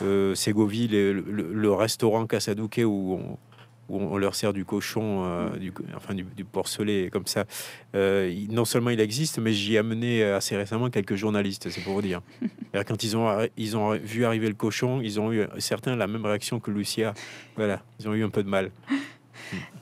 euh Ségovie, le, restaurant Casadouquet où on, où on leur sert du cochon, euh, du, enfin du, porcelet comme ça. Euh, non seulement il existe, mais j'y ai amené assez récemment quelques journalistes, c'est pour vous dire. quand ils ont, ils ont vu arriver le cochon, ils ont eu certains la même réaction que Lucia. Voilà, ils ont eu un peu de mal.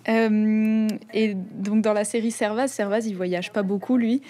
et donc dans la série Servaz, Servaz il voyage pas beaucoup lui.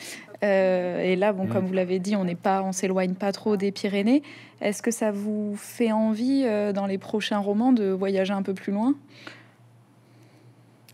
Euh, et là, bon, comme mm. vous l'avez dit, on n'est pas, on s'éloigne pas trop des Pyrénées. Est-ce que ça vous fait envie euh, dans les prochains romans de voyager un peu plus loin?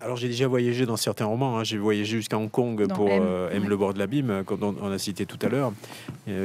Alors j'ai déjà voyagé dans certains romans. Hein. J'ai voyagé jusqu'à Hong Kong pour M, euh, le bord de l'abîme, comme on a cité tout à l'heure,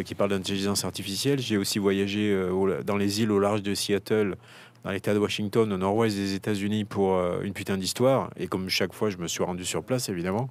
qui parle d'intelligence artificielle. J'ai aussi voyagé dans les îles au large de Seattle dans l'État de Washington, au nord-ouest des États-Unis, pour euh, une putain d'histoire. Et comme chaque fois, je me suis rendu sur place, évidemment.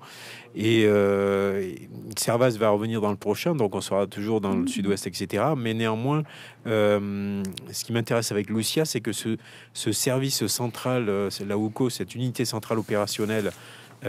Et euh, Servas va revenir dans le prochain, donc on sera toujours dans le mmh. sud-ouest, etc. Mais néanmoins, euh, ce qui m'intéresse avec Lucia, c'est que ce, ce, service central, la UCO, cette unité centrale opérationnelle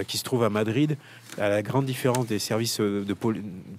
qui se trouve à Madrid, à la grande différence des services de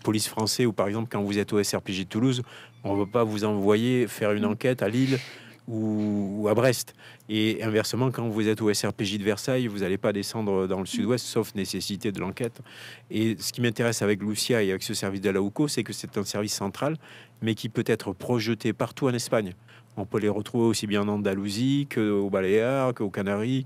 police français, où par exemple, quand vous êtes au SRPJ de Toulouse, on ne va pas vous envoyer faire une mmh. enquête à Lille ou, à Brest. Et inversement, quand vous êtes au SRPJ de Versailles, vous n'allez pas descendre dans le sud-ouest, sauf nécessité de l'enquête. Et ce qui m'intéresse avec Lucia et avec ce service de la UCO, c'est que c'est un service central, mais qui peut être projeté partout en Espagne. On peut les retrouver aussi bien en Andalousie qu'aux Baléares, qu'aux Canaries,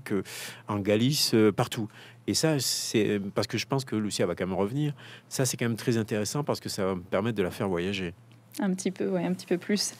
qu'en Galice, euh, partout. Et ça, c'est parce que je pense que Lucia va quand même revenir. Ça, c'est quand même très intéressant parce que ça va me permettre de la faire voyager. Un petit peu, ouais, un petit peu plus.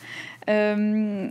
Euh,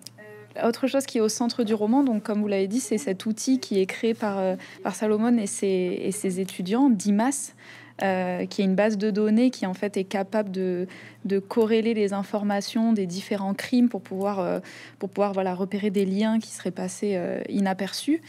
autre chose qui est au centre du roman, donc comme vous l'avez dit, c'est cet outil qui est créé par, euh, par Salomon et ses, et ses étudiants, DIMAS, euh, qui est une base de données qui en fait est capable de, de corréler les informations des différents crimes pour pouvoir, euh, pour pouvoir voilà, repérer des liens qui seraient passés inaperçus.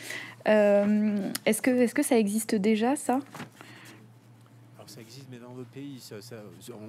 est-ce, que, est-ce que ça existe déjà, ça? Ça existe, mais dans d'autres pays,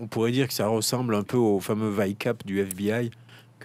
on pourrait dire que ça ressemble un peu au fameux VICAP du FBI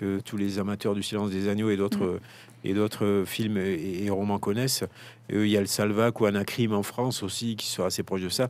que tous les amateurs du silence des agneaux et d'autres mm. et d'autres films et, romans connaissent. il y a le Salvac ou Anacrim en France aussi qui sont assez proches de ça.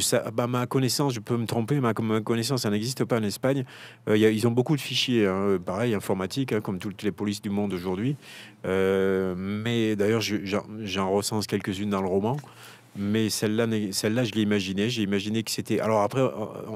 ça bah, ma connaissance, je peux me tromper, ma, ma connaissance, ça n'existe pas en Espagne. ils ont beaucoup de fichiers, hein, pareil, informatiques, hein, comme toutes les polices du monde aujourd'hui. mais d'ailleurs, j'en recense quelques-unes dans le roman. Mais celle-là, celle-là, je l'ai imaginé. J'ai imaginé que c'était. Alors après,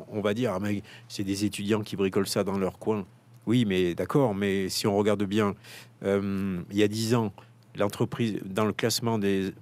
on va dire, ah, c'est des étudiants qui bricolent ça dans leur coin. Oui, mais d'accord. Mais si on regarde bien, euh, il y a dix ans, l'entreprise dans le classement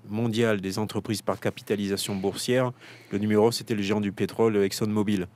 mondial des entreprises par capitalisation boursière, le numéro c'était le géant du pétrole ExxonMobil.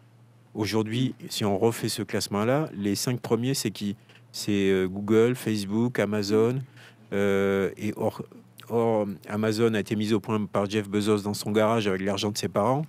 Aujourd'hui, si on refait ce classement-là, les cinq premiers, c'est qui? C'est euh, Google, Facebook, Amazon euh, et or, Or, Amazon a été mise au point par Jeff Bezos dans son garage avec l'argent de ses parents.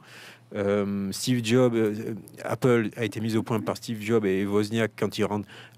Euh, Steve Jobs, euh, Apple a été mise au point par Steve Jobs et Wozniak quand ils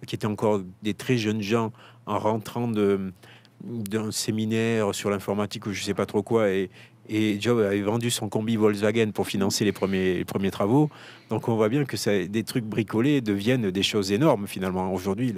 qui étaient encore des très jeunes gens en rentrant d'un séminaire sur l'informatique ou je sais pas trop quoi et, et Jobs avait vendu son combi Volkswagen pour financer les premiers, travaux. Donc on voit bien que des trucs bricolés deviennent des choses énormes finalement. Aujourd'hui,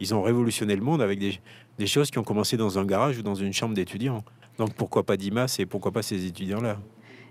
ils ont révolutionné le monde avec des, des choses qui ont commencé dans un garage ou dans une chambre d'étudiants. Donc pourquoi pas Dimas et pourquoi pas ces étudiants-là?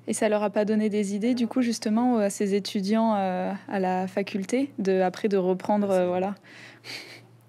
Et ça leur a pas donné des idées, du coup, justement, à ces étudiants euh, à la faculté, de, après de reprendre, euh, voilà.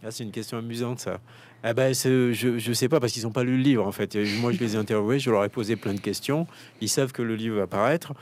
Ah, c'est une question amusante, ça. Ah ben, je ne sais pas, parce qu'ils n'ont pas lu le livre, en fait. Moi, je les ai interviewés, je leur ai posé plein de questions. Ils savent que le livre va paraître.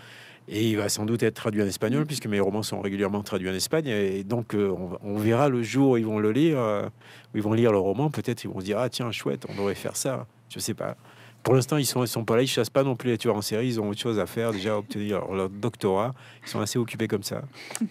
Et il va sans doute être traduit en espagnol, puisque mes romans sont régulièrement traduits en Espagne. Et donc, euh, on, verra le jour où ils vont le lire, euh, où ils vont lire le roman. Peut-être ils vont se dire Ah, tiens, chouette, on devrait faire ça. Je sais pas. Pour l'instant, ils sont, sont pas là, ils chassent pas non plus les tueurs en série. Ils ont autre chose à faire, déjà obtenir leur doctorat. Ils sont assez occupés comme ça.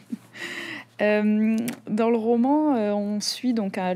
Euh, dans le roman, euh, on suit donc un,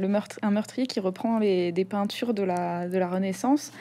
meurtrier qui reprend des peintures de la, Renaissance.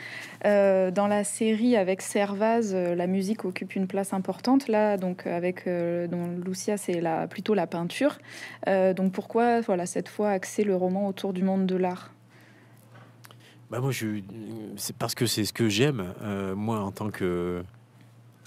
Euh, dans la série avec Servaz, la musique occupe une place importante. Là, donc avec Lucia, c'est plutôt la peinture. donc pourquoi, cette fois axer le roman autour du monde de l'art? Bah moi, je, c'est parce que c'est ce que j'aime, moi, en tant que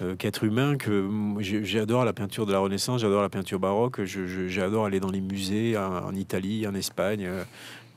euh, qu'être humain, que j'adore la peinture de la Renaissance, j'adore la peinture baroque, j'adore aller dans les musées en, Italie, en Espagne. Euh,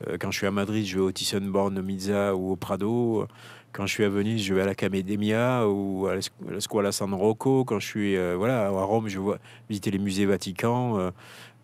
euh, quand je suis à Madrid, je vais au Thyssen-Born Mizza ou au Prado. Quand je suis à Venise, je vais à l'Accademia ou à la Scuola San Rocco. Quand je suis voilà, à Rome, je vais visiter les musées Vatican.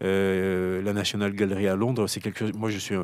la National Gallery à Londres, c'est quelque chose. Moi, je suis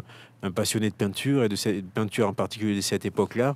un, passionné de peinture et de cette peinture en particulier de cette époque-là.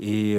Et,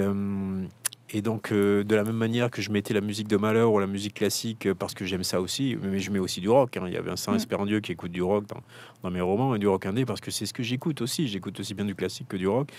et donc, euh, de la même manière que je mettais la musique de Malheur ou la musique classique euh, parce que j'aime ça aussi, mais je mets aussi du rock. Hein. Il y avait un Saint mm. Espérandieu qui écoute du rock dans, dans, mes romans et du rock indé parce que c'est ce que j'écoute aussi. J'écoute aussi bien du classique que du rock.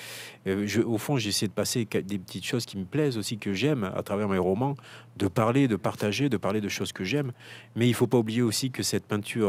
Euh, je, au fond, j'essaie de passer des petites choses qui me plaisent aussi, que j'aime à travers mes romans, de parler, de partager, de parler de choses que j'aime. Mais il faut pas oublier aussi que cette peinture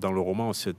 dans le roman, ce,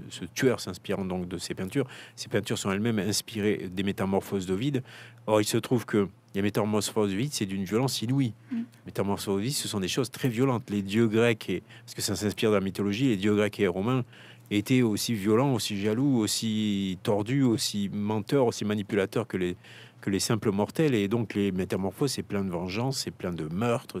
ce tueur s'inspirant donc de ces peintures, ces peintures sont elles-mêmes inspirées des métamorphoses d'Ovide. Or, il se trouve que les métamorphoses vide, c'est d'une violence inouïe. Mm. Métamorphoses vide, ce sont des choses très violentes. Les dieux grecs, et, parce que ça s'inspire de la mythologie, les dieux grecs et romains étaient aussi violents, aussi jaloux, aussi tordus, aussi menteurs, aussi manipulateurs que les, que les simples mortels. Et donc les métamorphoses, c'est plein de vengeance, c'est plein de meurtres,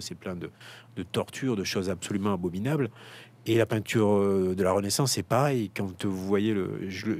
c'est plein de, de tortures, de choses absolument abominables. Et la peinture euh, de la Renaissance, c'est pareil. Quand vous voyez le, je,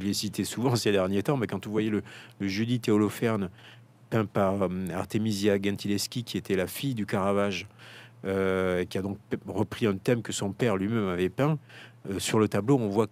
l'ai cité souvent ces derniers temps, mais quand vous voyez le, le Judith et Holoferne peint par euh, Artemisia Gentileschi, qui était la fille du Caravage, euh, qui a donc repris un thème que son père lui-même avait peint. Sur le tableau, on voit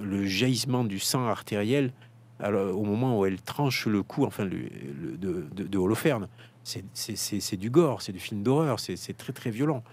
le jaillissement du sang artériel alors, au moment où elle tranche le cou, enfin, le, de, de, Holoferne. C'est du gore, c'est du film d'horreur, c'est très très violent.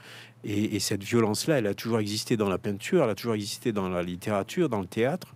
Et, et cette violence-là, elle a toujours existé dans la peinture, elle a toujours existé dans la littérature, dans le théâtre.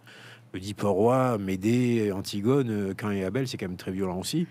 Oedipe roi, Médée, Antigone, Cain et Abel, c'est quand même très violent aussi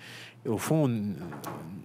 au fond,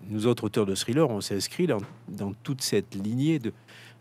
nous autres auteurs de thrillers, on s'est inscrit dans, toute cette lignée de,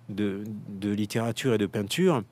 de, littérature et de peinture.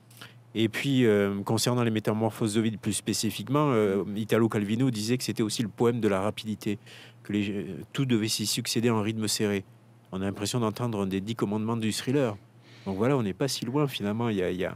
Et puis, euh, concernant les métamorphoses d'Ovide plus spécifiquement, euh, Italo Calvino disait que c'était aussi le poème de la rapidité, que les, tout devait s'y succéder en rythme serré. On a l'impression d'entendre un des dix commandements du thriller. Donc voilà, on n'est pas si loin finalement. Il y a,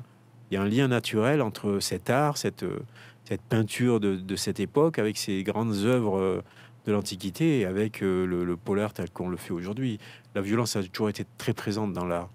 un lien naturel entre cet art, cette, peinture de, de cette époque, avec ces grandes œuvres de l'Antiquité avec euh, le, le, polar tel qu'on le fait aujourd'hui. La violence a toujours été très présente dans l'art.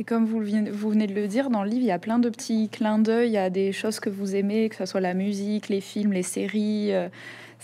Et comme vous, venez de le dire, dans le livre, il y a plein de petits clins d'œil, a des choses que vous aimez, que ce soit la musique, les films, les séries.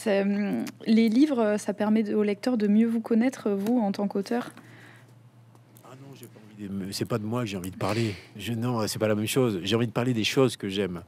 Hum, les livres, ça permet au lecteur de mieux vous connaître, vous, en tant qu'auteur? Ah non, c'est pas de moi que j'ai envie de parler. Je, non, c'est pas la même chose. J'ai envie de parler des choses que j'aime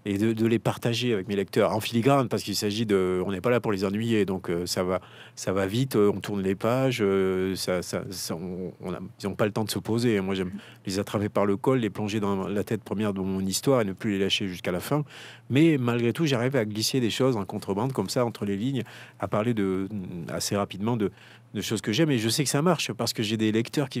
et de, les partager avec mes lecteurs en filigrane parce qu'il s'agit de on n'est pas là pour les ennuyer donc euh, ça va ça va vite euh, on tourne les pages euh, ils n'ont pas le temps de se poser. Moi j'aime les attraper par le col les plonger dans la tête première de mon histoire et ne plus les lâcher jusqu'à la fin. Mais malgré tout j'arrive à glisser des choses en contrebande comme ça entre les lignes à parler de assez rapidement de, de choses que j'aime. Et je sais que ça marche parce que j'ai des lecteurs qui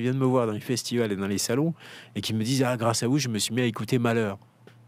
viennent me voir dans les festivals et dans les salons et qui me disent ah grâce à vous je me suis mis à écouter Malheur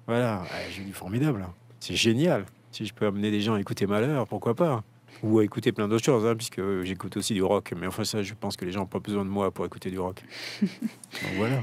voilà, j'ai dit formidable. Hein. C'est génial. Si je peux amener des gens à écouter Malheur, pourquoi pas Ou à écouter plein d'autres choses, hein, puisque j'écoute aussi du rock. Mais enfin, ça, je pense que les gens n'ont pas besoin de moi pour écouter du rock. donc voilà.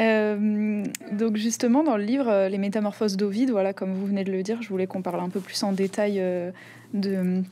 Euh, donc justement, dans le livre euh, Les Métamorphoses d'Ovide, voilà, comme vous venez de le dire, je voulais qu'on parle un peu plus en détail euh, de,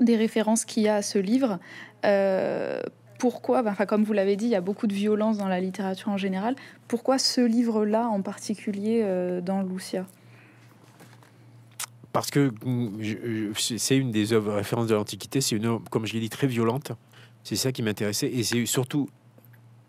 des références qu'il y a à ce livre pourquoi, enfin, comme vous l'avez dit, il y a beaucoup de violence dans la littérature en général. Pourquoi ce livre-là en particulier euh, dans Lucia? Parce que mm, c'est une des œuvres références de l'Antiquité. C'est une œuvre, comme je l'ai dit, très violente. C'est ça qui m'intéressait. Et c'est surtout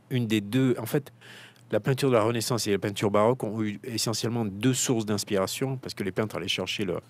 une des deux. En fait, la peinture de la Renaissance et la peinture baroque ont eu essentiellement deux sources d'inspiration, parce que les peintres allaient chercher leur,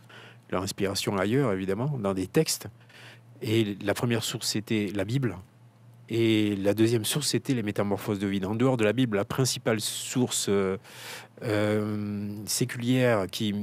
leur inspiration ailleurs, évidemment, dans des textes. Et la première source, c'était la Bible, et la deuxième source, c'était les métamorphoses de vide. En dehors de la Bible, la principale source euh, euh, séculière qui,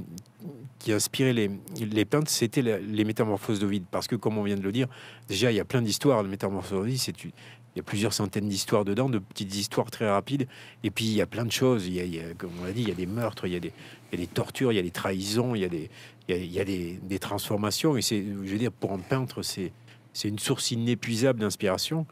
qui inspirait les, les peintres, c'était les métamorphoses de vide. Parce que, comme on vient de le dire, déjà, il y a plein d'histoires de métamorphoses de vide. il y a plusieurs centaines d'histoires dedans, de petites histoires très rapides. Et puis, il y a plein de choses. Il y a, comme on l'a dit, il y a des meurtres, il y a des, il y a des tortures, il y a des trahisons, il y a des, il y a, des, des transformations. Et c'est, je veux dire, pour un peintre, c'est c'est une source inépuisable d'inspiration.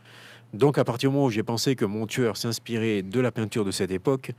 Donc à partir du moment où j'ai pensé que mon tueur s'inspirait de la peinture de cette époque,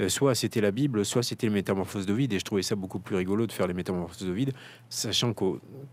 euh, soit c'était la Bible, soit c'était les métamorphoses de vide, et je trouvais ça beaucoup plus rigolo de faire les métamorphoses de vide, sachant que,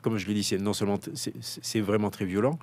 comme je l'ai dit, c'est non seulement c'est vraiment très violent.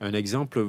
Un exemple,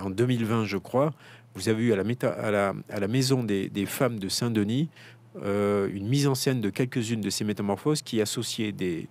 en 2020, je crois, vous avez eu à la, méta, à la maison des, femmes de Saint-Denis euh, une mise en scène de quelques-unes de ces métamorphoses qui associaient des,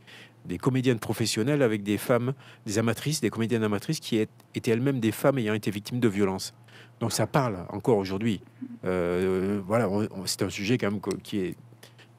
des comédiennes professionnelles avec des femmes, des amatrices, des comédiennes amatrices qui étaient elles-mêmes des femmes ayant été victimes de violences. Donc ça parle encore aujourd'hui. Euh, voilà, c'est un sujet quand même qui est,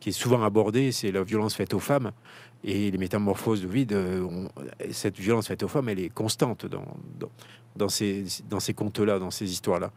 qui est souvent abordé, c'est la violence faite aux femmes et les métamorphoses de vide. Euh, cette violence faite aux femmes, elle est constante dans, dans, ces, dans ces contes-là, dans ces histoires-là.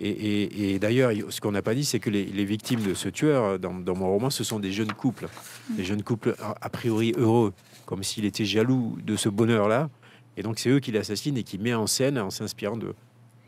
Et, d'ailleurs, ce qu'on n'a pas dit, c'est que les, victimes de ce tueur, dans, mon roman, ce sont des jeunes couples, des jeunes couples a, priori heureux, comme s'il était jaloux de ce bonheur-là. Et donc, c'est eux qui l'assassinent et qui met en scène en s'inspirant de,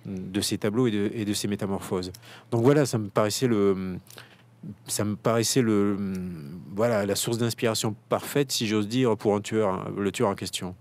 de ces tableaux et de, et de ces métamorphoses. Donc voilà, ça me paraissait le, ça me paraissait le, voilà, la source d'inspiration parfaite, si j'ose dire, pour un tueur, le tueur en question.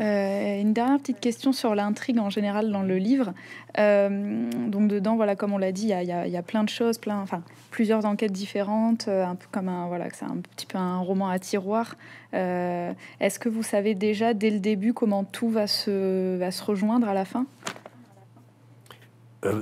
Euh, une dernière petite question sur l'intrigue en général dans le livre. Euh, donc dedans, voilà, comme on l'a dit, il y, a plein de choses, plein, enfin plusieurs enquêtes différentes, euh, un peu comme un voilà, c'est un petit peu un roman à tiroir. Est-ce que vous savez déjà dès le début comment tout va se va se rejoindre à la fin?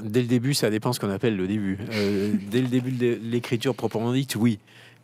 Dès le début, ça dépend ce qu'on appelle le début. dès le début de l'écriture proprement dite, oui.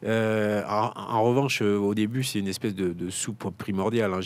Euh, en, revanche, euh, au début, c'est une espèce de, soupe primordiale. Hein.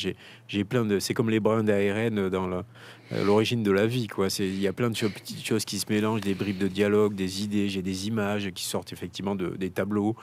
J'ai plein de. C'est comme les brins d'ARN dans euh, l'origine de la vie. Quoi. Il y a plein de petites choses qui se mélangent, des bribes de dialogue, des idées. J'ai des images qui sortent effectivement de, des tableaux.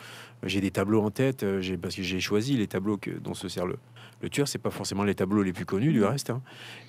J'ai des tableaux en tête parce que j'ai choisi les tableaux que, dont se sert le, le tueur, c'est pas forcément les tableaux les plus connus du reste. Hein.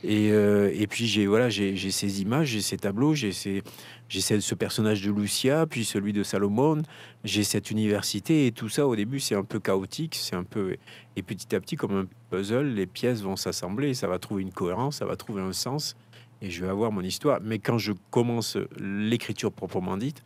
Et, euh, et, puis j'ai voilà, j'ai ces images, j'ai ces tableaux, j'ai ce personnage de Lucia, puis celui de Salomon, j'ai cette université et tout ça. Au début, c'est un peu chaotique, c'est un peu et petit à petit, comme un puzzle, les pièces vont s'assembler, ça va trouver une cohérence, ça va trouver un sens, et je vais avoir mon histoire. Mais quand je commence l'écriture proprement dite,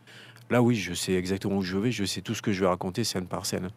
là oui, je sais exactement où je vais, je sais tout ce que je vais raconter scène par scène.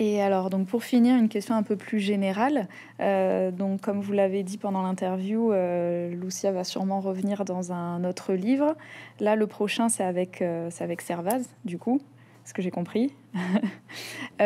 Et alors, donc pour finir, une question un peu plus générale. Euh, donc, comme vous l'avez dit pendant l'interview, euh, Lucia va sûrement revenir dans un autre livre. Là, le prochain, c'est avec, euh, c'est avec Servaz, du coup, ce que j'ai compris.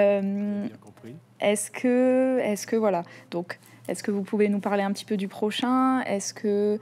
est-ce que, voilà, donc est-ce que vous pouvez nous parler un petit peu du prochain? Est-ce que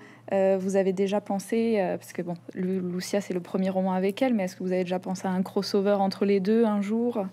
vous avez déjà pensé, parce que bon, Lucia c'est le premier roman avec elle, mais est-ce que vous avez déjà pensé à un crossover entre les deux un jour?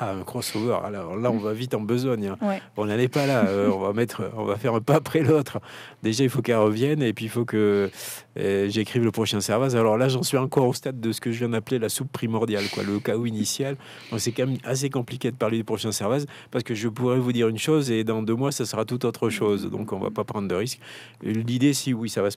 Un crossover. Alors là, on va vite en besogne. Hein. On n'en est pas là. Euh, on va mettre, on va faire un pas après l'autre. Déjà, il faut qu'elle revienne et puis il faut que euh, j'écrive le prochain service. Alors là, j'en suis encore au stade de ce que je viens d'appeler la soupe primordiale, quoi, le chaos initial. C'est quand même assez compliqué de parler du prochain service parce que je pourrais vous dire une chose et dans deux mois, ça sera tout autre chose. Donc, on va pas prendre de risque. L'idée, si oui, ça va.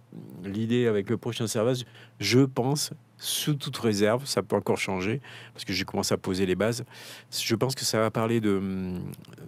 L'idée avec le prochain service, je pense, sous toute réserve, ça peut encore changer, parce que j'ai commencé à poser les bases. Je pense que ça va parler de,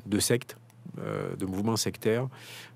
de sectes, euh, de mouvements sectaires,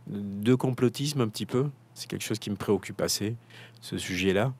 de complotisme un petit peu. C'est quelque chose qui me préoccupe assez, ce sujet-là.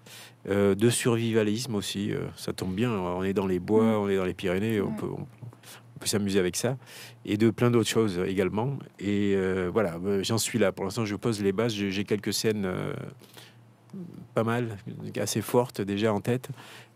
Euh, de survivalisme aussi, euh, ça tombe bien. On est dans les bois, mm. on est dans les Pyrénées, on peut, on, peut s'amuser avec ça. Et de plein d'autres choses également. Et voilà, j'en suis là. Pour l'instant, je pose les bases. J'ai quelques scènes pas mal, assez forte déjà en tête.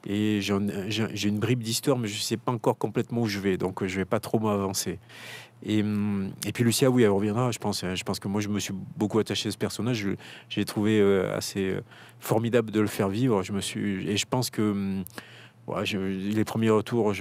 Et j'ai une bribe d'histoire, mais je ne sais pas encore complètement où je vais, donc je ne vais pas trop m'avancer. Et, et, puis Lucia, oui, elle reviendra. Je pense, je pense que moi, je me suis beaucoup attaché à ce personnage. J'ai trouvé euh, assez euh, formidable de le faire vivre. Je me suis, et je pense que les premiers retours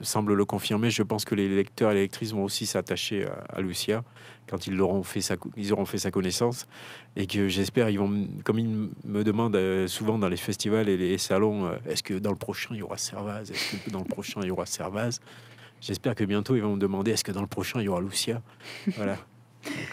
semblent le confirmer. Je pense que les lecteurs et les lectrices vont aussi s'attacher à, Lucia quand ils, auront fait sa, ils auront fait sa connaissance. Et que j'espère, ils vont, comme ils me demandent euh, souvent dans les festivals et les salons, euh, est-ce que dans le prochain il y aura Servaz? Est-ce que dans le prochain il y aura Servaz? J'espère que bientôt ils vont me demander est-ce que dans le prochain il y aura Lucia? Voilà.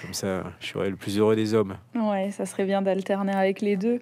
Comme ça, je serai le plus heureux des hommes. Ouais, ça serait bien d'alterner avec les deux.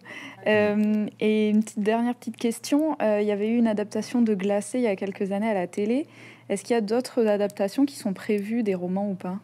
Euh, et une petite dernière petite question. Euh, il y avait eu une adaptation de Glacé il y a quelques années à la télé. Est-ce qu'il y a d'autres adaptations qui sont prévues des romans ou pas?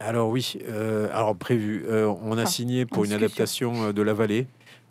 Alors oui, euh, alors prévu. on a signé pour une adaptation de La Vallée.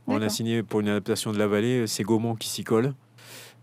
On a signé pour une adaptation de La Vallée. C'est Gaumont qui s'y colle.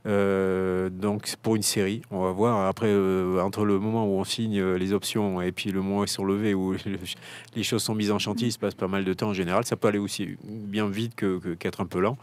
Euh, donc pour une série, on va voir. Après, euh, entre le moment où on signe euh, les options et puis le moment où ils sont levés, où les choses sont mises en chantier, il se passe pas mal de temps en général. Ça peut aller aussi bien vite que qu'être un peu lent.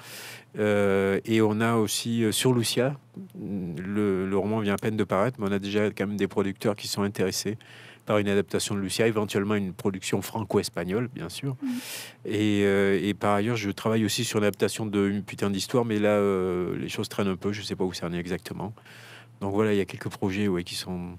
et on a aussi sur Lucia, le, le, roman vient à peine de paraître, mais on a déjà quand même des producteurs qui sont intéressés par une adaptation de Lucia, éventuellement une production franco-espagnole, bien sûr. Mm. Euh, et, par ailleurs, je travaille aussi sur l'adaptation de Une putain d'histoire, mais là, euh, les choses traînent un peu, je ne sais pas où ça en est exactement. Donc voilà, il y a quelques projets ouais, qui, sont,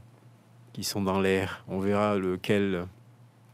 qui sont dans l'air. On verra lequel,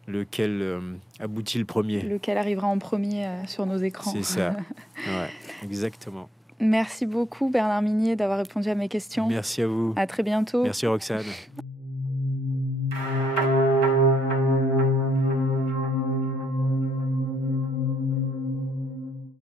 lequel euh, aboutit le premier. Lequel arrivera en premier sur nos écrans. C'est ça, ouais, exactement. Merci beaucoup Bernard Minier d'avoir répondu à mes questions. Merci à vous. À très bientôt. Merci Roxane.